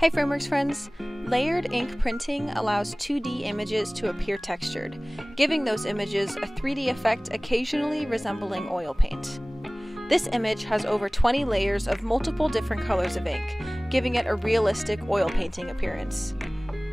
Hey Frameworks friends! Layered ink printing allows 2D images to appear textured, giving those images a 3D effect occasionally resembling oil paint. This image has over 20 layers of multiple different colors of ink, giving it a realistic oil painting appearance.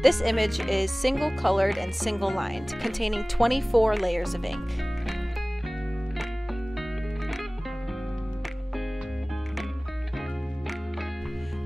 This image is single colored and single lined, containing 24 layers of ink.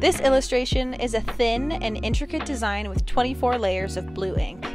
This illustration is a thin and intricate design with 24 layers of blue ink.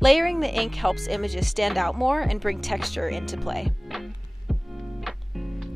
Layering the ink helps images stand out more and bring texture into play.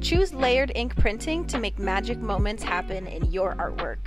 Choose layered ink printing to make magic moments happen in your artwork.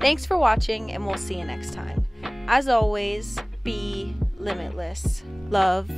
Thanks for watching, and we'll see you next time. As always, be limitless. Love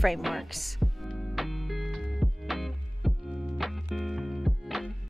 frameworks.